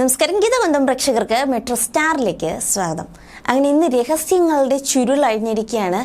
നമസ്കാരം. ഗീതബന്ധം പ്രേക്ഷകർക്ക് മെട്രോ സ്റ്റാറിലേക്ക് സ്വാഗതം. അങ്ങനെ ഇന്ന് രഹസ്യങ്ങളുടെ ചുരുൾ അഴിഞ്ഞിരിക്കുകയാണ്.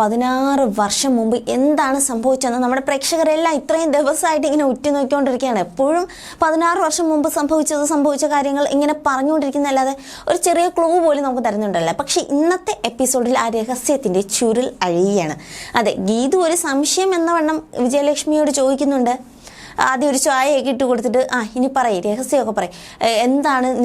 പതിനാറ് വർഷം മുമ്പ് എന്താണ് സംഭവിച്ചതെന്ന് നമ്മുടെ പ്രേക്ഷകരെല്ലാം ഇത്രയും ദിവസമായിട്ട് ഇങ്ങനെ ഉറ്റുനോക്കിക്കൊണ്ടിരിക്കുകയാണ്. എപ്പോഴും പതിനാറ് വർഷം മുമ്പ് സംഭവിച്ചത് സംഭവിച്ച കാര്യങ്ങൾ ഇങ്ങനെ പറഞ്ഞുകൊണ്ടിരിക്കുന്നതല്ലാതെ ഒരു ചെറിയ ക്ലൂ പോലും നമുക്ക് തരുന്നുണ്ടല്ലോ. പക്ഷെ ഇന്നത്തെ എപ്പിസോഡിൽ ആ രഹസ്യത്തിന്റെ ചുരുൾ അഴിയുകയാണ്. അതെ ഗീതു ഒരു സംശയം എന്ന വണ്ണം വിജയലക്ഷ്മിയോട് ചോദിക്കുന്നുണ്ട്. ആദ്യം ഒരു ചായയൊക്കെ ഇട്ട് കൊടുത്തിട്ട് ആ ഇനി പറയും രഹസ്യമൊക്കെ പറയും. എന്താണ്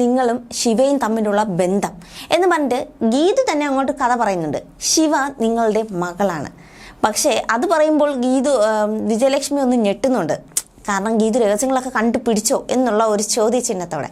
നിങ്ങളും ശിവയും തമ്മിലുള്ള ബന്ധം? എന്ന് പറഞ്ഞിട്ട് ഗീതു തന്നെ അങ്ങോട്ട് കഥ പറയുന്നുണ്ട്. ശിവ നിങ്ങളുടെ മകളാണ്. പക്ഷേ അത് പറയുമ്പോൾ ഗീതു വിജയലക്ഷ്മി ഒന്ന് ഞെട്ടുന്നുണ്ട്. കാരണം ഗീതു രഹസ്യങ്ങളൊക്കെ കണ്ടുപിടിച്ചോ എന്നുള്ള ഒരു ചോദ്യചിഹ്നത്തോടെ.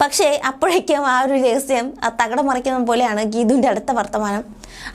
പക്ഷേ അപ്പോഴേക്കും ആ ഒരു രഹസ്യം തകടം മറിക്കുന്ന പോലെയാണ് ഗീതുവിന്റെ അടുത്ത വർത്തമാനം.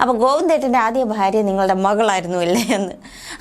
അപ്പോൾ ഗോവിന്ദേട്ടന്റെ ആദ്യ ഭാര്യ നിങ്ങളുടെ മകളായിരുന്നു അല്ലേ എന്ന്.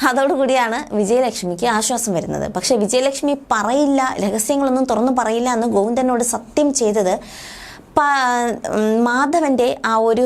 അതോടുകൂടിയാണ് വിജയലക്ഷ്മിക്ക് ആശ്വാസം വരുന്നത്. പക്ഷേ വിജയലക്ഷ്മി പറയില്ല രഹസ്യങ്ങളൊന്നും തുറന്നു പറയില്ല എന്ന് ഗോവിന്ദനോട് സത്യം ചെയ്തത് മാധവന്റെ ആ ഒരു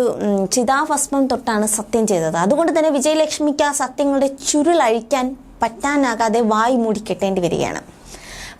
ചിതാഭസ്മം തൊട്ടാണ് സത്യം ചെയ്തത്. അതുകൊണ്ട് തന്നെ വിജയലക്ഷ്മിക്ക് ആ സത്യങ്ങളുടെ ചുരുളഴിക്കാൻ പറ്റാനാകാതെ വായി മൂടി കെട്ടേണ്ടി വരികയാണ്.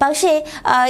പക്ഷേ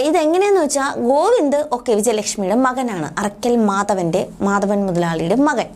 ഇതെങ്ങനെയെന്ന് വെച്ചാൽ ഗോവിന്ദ് ഒക്കെ വിജയലക്ഷ്മിയുടെ മകനാണ്. അറക്കൽ മാധവന്റെ മാധവൻ മുതലാളിയുടെ മകൻ.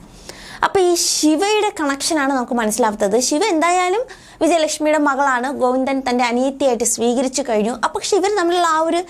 അപ്പോൾ ഈ ശിവയുടെ കണക്ഷനാണ് നമുക്ക് മനസ്സിലാവാത്തത്. ശിവ എന്തായാലും വിജയലക്ഷ്മിയുടെ മകളാണ്. ഗോവിന്ദൻ തന്റെ അനിയത്തിയായിട്ട് സ്വീകരിച്ചു കഴിഞ്ഞു. അപ്പോൾ പക്ഷെ ഇവർ തമ്മിലുള്ള ആ ഒരു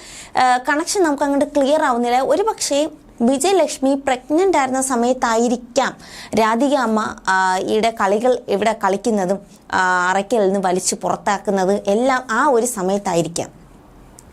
കണക്ഷൻ നമുക്ക് അങ്ങോട്ട് ക്ലിയർ ആവുന്നില്ല. ഒരു പക്ഷേ വിജയലക്ഷ്മി പ്രഗ്നന്റ് ആയിരുന്ന സമയത്തായിരിക്കാം രാധിക അമ്മ ഇവിടെ കളികൾ ഇവിടെ കളിക്കുന്നതും അറയ്ക്കൽ നിന്ന് വലിച്ചു പുറത്താക്കുന്നത് എല്ലാം ആ ഒരു സമയത്തായിരിക്കാം.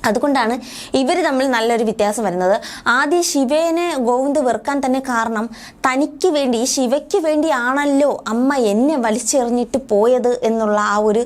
അതുകൊണ്ടാണ് ഇവർ തമ്മിൽ നല്ലൊരു വ്യത്യാസം വരുന്നത്. ആദ്യം ശിവേനെ ഗോവിന്ദ് വെറുക്കാൻ തന്നെ കാരണം തനിക്ക് വേണ്ടി ശിവയ്ക്ക് വേണ്ടിയാണല്ലോ അമ്മ എന്നെ വലിച്ചെറിഞ്ഞിട്ട് പോയത് എന്നുള്ള ആ ഒരു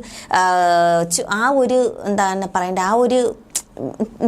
ആ, ഒരു എന്താണ് പറയേണ്ടത് ആ ഒരു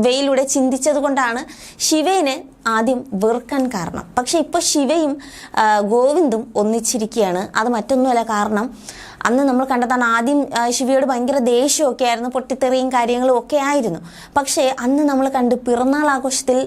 വെയിലൂടെ ചിന്തിച്ചത് കൊണ്ടാണ് ശിവേനെ ആദ്യം വെറുക്കാൻ കാരണം. പക്ഷെ ഇപ്പോൾ ശിവയും ഗോവിന്ദും ഒന്നിച്ചിരിക്കുകയാണ്. അത് മറ്റൊന്നുമല്ല കാരണം അന്ന് നമ്മൾ കണ്ടതാണ് ആദ്യം ശിവയോട് ഭയങ്കര ദേഷ്യമൊക്കെ ആയിരുന്നു പൊട്ടിത്തെറിയും കാര്യങ്ങളും ഒക്കെ ആയിരുന്നു. പക്ഷേ അന്ന് നമ്മൾ കണ്ട് പിറന്നാൾ ആഘോഷത്തിൽ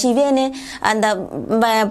ശിവേനെ എന്താ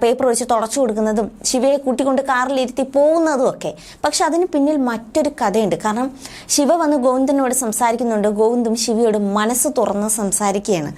പേപ്പർ വെച്ച് തുടച്ചു കൊടുക്കുന്നതും ശിവയെ കൂട്ടിക്കൊണ്ട് കാറിലിരുത്തി പോകുന്നതും ഒക്കെ. പക്ഷെ അതിന് പിന്നിൽ മറ്റൊരു കഥയുണ്ട്. കാരണം ശിവ വന്ന് ഗോവിന്ദനോട് സംസാരിക്കുന്നുണ്ട്. ഗോവിന്ദും ശിവയോട് മനസ്സ് തുറന്ന് സംസാരിക്കുകയാണ്.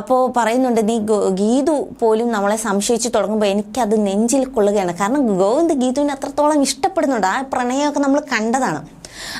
അപ്പോൾ പറയുന്നുണ്ട് നീ ഗീതു പോലും നമ്മളെ സംശയിച്ച് തുടങ്ങുമ്പോൾ എനിക്കത് നെഞ്ചിൽ കൊള്ളുകയാണ്. കാരണം ഗോവിന്ദ് ഗീതുവിനെ അത്രത്തോളം ഇഷ്ടപ്പെടുന്നുണ്ട്. ആ പ്രണയമൊക്കെ നമ്മൾ കണ്ടതാണ്.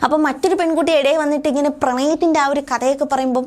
അപ്പം മറ്റൊരു പെൺകുട്ടി ഇടയിൽ വന്നിട്ട് ഇങ്ങനെ പ്രണയത്തിന്റെ ആ ഒരു കഥയൊക്കെ പറയുമ്പം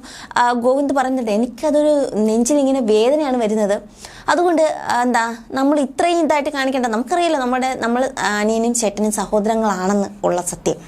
ഗോവിന്ദ് പറയുന്നുണ്ട് എനിക്കതൊരു നെഞ്ചിൽ ഇങ്ങനെ വേദനയാണ് വരുന്നത്. അതുകൊണ്ട് എന്താ നമ്മൾ ഇത്രയും ഇതായിട്ട് കാണിക്കേണ്ട. നമുക്കറിയില്ല നമ്മുടെ നമ്മൾ അനിയനും ചേട്ടനും സഹോദരങ്ങളാണെന്ന് ഉള്ള സത്യം.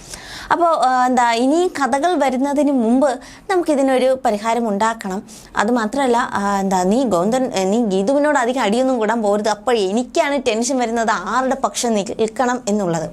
അപ്പോൾ എന്താ ഇനി കഥകൾ വരുന്നതിന് മുമ്പ് നമുക്കിതിനൊരു പരിഹാരം ഉണ്ടാക്കണം. അതുമാത്രമല്ല എന്താ നീ ഗോവിന്ദൻ നീ ഗീതുവിനോട് അധികം അടിയൊന്നും കൂടാൻ പോരുത്. അപ്പോൾ എനിക്കാണ് ടെൻഷൻ വരുന്നത് ആരുടെ പക്ഷം നിൽക്കണം എന്നുള്ളത്.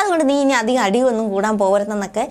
അതുകൊണ്ട് നീ ഇനി അധികം അടിയൊന്നും കൂടാൻ പോകരുതെന്നൊക്കെ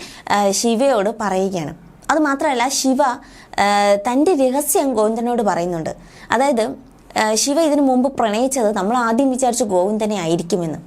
ശിവയോട് പറയുകയാണ്. അത് മാത്രമല്ല ശിവ തന്റെ രഹസ്യം ഗോവിന്ദനോട് പറയുന്നുണ്ട്. അതായത് ശിവ ഇതിനു മുമ്പ് പ്രണയിച്ചത് നമ്മൾ ആദ്യം വിചാരിച്ച ഗോവിന്ദനെ ആയിരിക്കുമെന്ന്.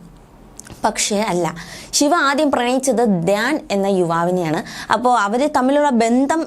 പക്ഷേ അല്ല. ശിവ ആദ്യം പ്രണയിച്ചത് ധ്യാൻ എന്ന യുവാവിനെയാണ്. അപ്പോൾ അവർ തമ്മിലുള്ള ബന്ധം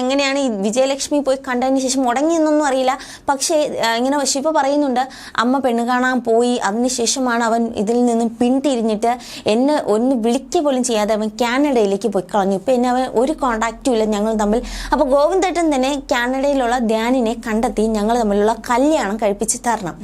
എങ്ങനെയാണ് ഈ വിജയലക്ഷ്മി പോയി കണ്ടതിന് ശേഷം മുടങ്ങിയെന്നൊന്നും അറിയില്ല. പക്ഷേ ഇങ്ങനെ ശിവ പറയുന്നുണ്ട് അമ്മ പെണ്ണ് കാണാൻ പോയി. അതിനുശേഷമാണ് അവൻ ഇതിൽ നിന്നും പിന്തിരിഞ്ഞിട്ട് എന്നെ ഒന്ന് വിളിക്കുക പോലും ചെയ്യാതെ അവൻ കാനഡയിലേക്ക് പോയി കളഞ്ഞു. ഇപ്പം എന്നെ അവൻ ഒരു കോണ്ടാക്റ്റും ഇല്ല ഞങ്ങൾ തമ്മിൽ. അപ്പോൾ ഗോവിന്ദേട്ടൻ തന്നെ കാനഡയിലുള്ള ധ്യാനിനെ കണ്ടെത്തി ഞങ്ങൾ തമ്മിലുള്ള കല്യാണം കഴിപ്പിച്ച് തരണം.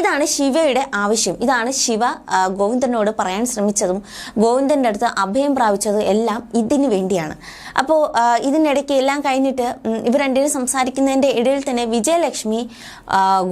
ഇതാണ് ശിവയുടെ ആവശ്യം. ഇതാണ് ശിവ ഗോവിന്ദനോട് പറയാൻ ശ്രമിച്ചതും ഗോവിന്ദന്റെ അടുത്ത് അഭയം പ്രാപിച്ചത് എല്ലാം ഇതിന് വേണ്ടിയാണ്. അപ്പോൾ ഇതിനിടയ്ക്ക് എല്ലാം കഴിഞ്ഞിട്ട് ഇവർ രണ്ടുപേരും സംസാരിക്കുന്നതിന്റെ ഇടയിൽ തന്നെ വിജയലക്ഷ്മി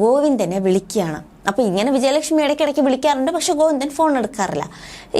ഗോവിന്ദനെ വിളിക്കുകയാണ്. അപ്പോൾ ഇങ്ങനെ വിജയലക്ഷ്മി ഇടയ്ക്കിടയ്ക്ക് വിളിക്കാറുണ്ട് പക്ഷെ ഗോവിന്ദൻ ഫോൺ എടുക്കാറില്ല.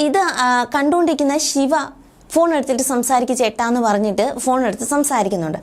ഇത് കണ്ടുകൊണ്ടിരിക്കുന്ന ശിവ ഫോൺ എടുത്തിട്ട് സംസാരിക്കുക ചേട്ടാന്ന് പറഞ്ഞിട്ട് ഫോൺ എടുത്ത് സംസാരിക്കുന്നുണ്ട്.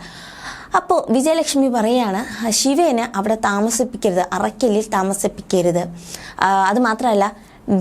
അപ്പോൾ വിജയലക്ഷ്മി പറയാണ് ശിവേനെ അവിടെ താമസിപ്പിക്കരുത് അറക്കലിൽ താമസിപ്പിക്കരുത്. അതുമാത്രമല്ല അത് മാത്രമല്ല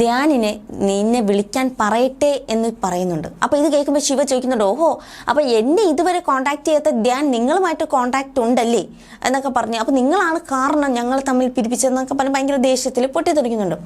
ധ്യാനിനെ നിന്നെ വിളിക്കാൻ പറയട്ടെ എന്ന് പറയുന്നുണ്ട്. അപ്പോൾ ഇത് കേൾക്കുമ്പോൾ ശിവ ചോദിക്കുന്നുണ്ട് ഓഹോ അപ്പോൾ എന്നെ ഇതുവരെ കോൺടാക്ട് ചെയ്യാത്ത ധ്യാൻ നിങ്ങളുമായിട്ട് കോൺടാക്ട് ഉണ്ടല്ലേ? എന്നൊക്കെ പറഞ്ഞു അപ്പോൾ നിങ്ങളാണ് കാരണം ഞങ്ങൾ തമ്മിൽ പിരിപ്പിച്ചതെന്നൊക്കെ പറഞ്ഞ് ഭയങ്കര ദേഷ്യത്തിൽ പൊട്ടി തുടങ്ങുന്നുണ്ട്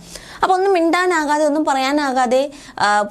അപ്പോൾ ഒന്നും മിണ്ടാനാകാതെ ഒന്നും പറയാനാകാതെ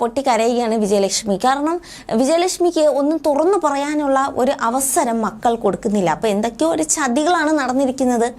പൊട്ടി കരയുകയാണ് വിജയലക്ഷ്മി. കാരണം വിജയലക്ഷ്മിക്ക് ഒന്നും തുറന്നു പറയാനുള്ള ഒരു അവസരം മക്കൾ കൊടുക്കുന്നില്ല. അപ്പോൾ എന്തൊക്കെയോ ഒരു ചതികളാണ് നടന്നിരിക്കുന്നത്.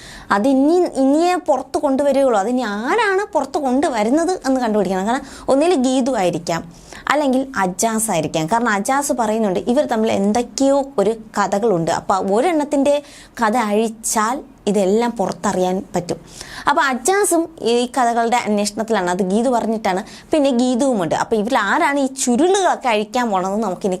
അത് ഇനി ഇനിയെ പുറത്ത് കൊണ്ടുവരികയുള്ളൂ. അതിനി ആരാണ് പുറത്ത് കൊണ്ടുവരുന്നത് എന്ന് കണ്ടുപിടിക്കണം. കാരണം ഒന്നിൽ ഗീതു ആയിരിക്കാം അല്ലെങ്കിൽ അജാസ് ആയിരിക്കാം. കാരണം അജാസ് പറയുന്നുണ്ട് ഇവർ തമ്മിൽ എന്തൊക്കെയോ ഒരു കഥകളുണ്ട്. അപ്പോൾ ഒരെണ്ണത്തിന്റെ കഥ അഴിച്ചാൽ ഇതെല്ലാം പുറത്തറിയാൻ പറ്റും. അപ്പോൾ അജാസും ഈ കഥകളുടെ അന്വേഷണത്തിലാണ്. അത് ഗീതു പറഞ്ഞിട്ടാണ്. പിന്നെ ഗീതുവുമുണ്ട്. അപ്പോൾ ഇവരിൽ ആരാണ് ഈ ചുരുളുകളൊക്കെ അഴിക്കാൻ പോണതെന്ന് നമുക്കിനി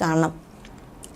കാണണം.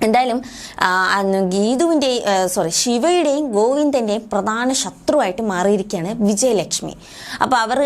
എന്തായാലും ആ, അന്ന് ഗീതുവിന്റെ സോറി ശിവയുടെയും ഗോവിന്ദന്റെയും പ്രധാന ശത്രുവായിട്ട് മാറിയിരിക്കുകയാണ് വിജയലക്ഷ്മി. അപ്പോൾ അവർ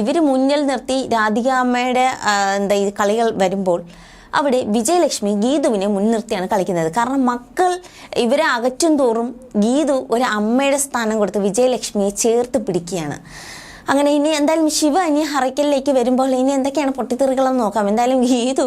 ഇവർ മുന്നിൽ നിർത്തി രാധികാമ്മയുടെ എന്താ ഈ കളികൾ വരുമ്പോൾ അവിടെ വിജയലക്ഷ്മി ഗീതുവിനെ മുൻനിർത്തിയാണ് കളിക്കുന്നത്. കാരണം മക്കൾ ഇവരെ അകറ്റും തോറും ഗീതു ഒരു അമ്മയുടെ സ്ഥാനം കൊടുത്ത് വിജയലക്ഷ്മിയെ ചേർത്ത് പിടിക്കുകയാണ്. അങ്ങനെ ഇനി എന്തായാലും ശിവ ഇനി ഹറയ്ക്കലിലേക്ക് വരുമ്പോൾ ഇനി എന്തൊക്കെയാണ് പൊട്ടിത്തെറികളെന്ന് നോക്കാം. എന്തായാലും ഗീതു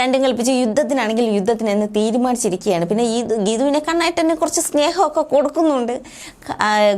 രണ്ടും കൽപ്പിച്ച് യുദ്ധത്തിനാണെങ്കിൽ യുദ്ധത്തിന് എന്ന് തീരുമാനിച്ചിരിക്കുകയാണ്. പിന്നെ ഈ ഗീതുവിനെ കണ്ണായിട്ട് തന്നെ കുറച്ച് സ്നേഹമൊക്കെ കൊടുക്കുന്നുണ്ട്.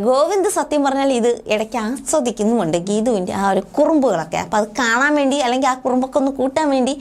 ഗോവിന്ദ് സത്യം പറഞ്ഞാൽ ഇത് ഇടയ്ക്ക് ആസ്വദിക്കുന്നുമുണ്ട് ഗീതുവിന്റെ ആ ഒരു കുറുമ്പുകളൊക്കെ. അപ്പോൾ അത് കാണാൻ വേണ്ടി അല്ലെങ്കിൽ ആ കുറുമ്പൊക്കെ ഒന്ന് കൂട്ടാൻ വേണ്ടി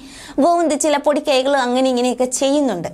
ഗോവിന്ദ് ചില പൊടിക്കൈകൾ അങ്ങനെ ഇങ്ങനെയൊക്കെ ചെയ്യുന്നുണ്ട്.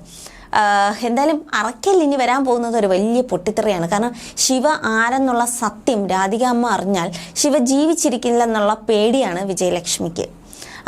എന്തായാലും അറക്കൽ ഇനി വരാൻ പോകുന്നത് ഒരു വലിയ പൊട്ടിത്തെറിയാണ്. കാരണം ശിവ ആരെന്നുള്ള സത്യം രാധിക അമ്മ അറിഞ്ഞാൽ ശിവ ജീവിച്ചിരിക്കില്ലെന്നുള്ള പേടിയാണ് വിജയലക്ഷ്മിക്ക്.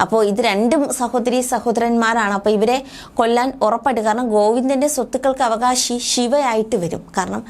അപ്പോൾ ഇത് രണ്ടും സഹോദരി സഹോദരന്മാരാണ്. അപ്പോൾ ഇവരെ കൊല്ലാൻ ഉറപ്പായിട്ട് കാരണം ഗോവിന്ദന്റെ സ്വത്തുക്കൾക്ക് അവകാശി ശിവയായിട്ട് വരും. കാരണം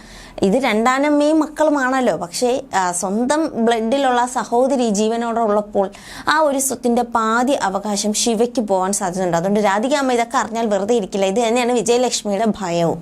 ഇത് രണ്ടാനമ്മയും മക്കളുമാണല്ലോ. പക്ഷേ സ്വന്തം ബ്ലഡിലുള്ള സഹോദരി ജീവനോടെ ഉള്ളപ്പോൾ ആ ഒരു സ്വത്തിന്റെ പാതി അവകാശം ശിവയ്ക്ക് പോകാൻ സാധ്യതയുണ്ട്. അതുകൊണ്ട് രാധികാമ്മ ഇതൊക്കെ അറിഞ്ഞാൽ വെറുതെ ഇരിക്കില്ല. ഇത് തന്നെയാണ് വിജയലക്ഷ്മിയുടെ ഭയവും.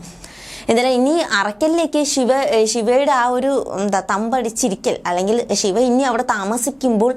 എന്തായാലും ഇനി അറക്കലിലേക്ക് ശിവ ശിവയുടെ ആ ഒരു എന്താ തമ്പടിച്ചിരിക്കൽ അല്ലെങ്കിൽ ശിവ ഇനി അവിടെ താമസിക്കുമ്പോൾ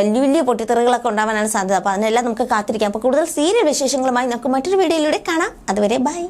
വലിയ വലിയ പൊട്ടിത്തെറികളൊക്കെ ഉണ്ടാവാനാണ് സാധ്യത. അപ്പോൾ അതിനെല്ലാം നമുക്ക് കാത്തിരിക്കാം. അപ്പോൾ കൂടുതൽ സീരിയൽ വിശേഷങ്ങളുമായി നമുക്ക് മറ്റൊരു വീഡിയോയിലൂടെ കാണാം. അതുവരെ ബൈ.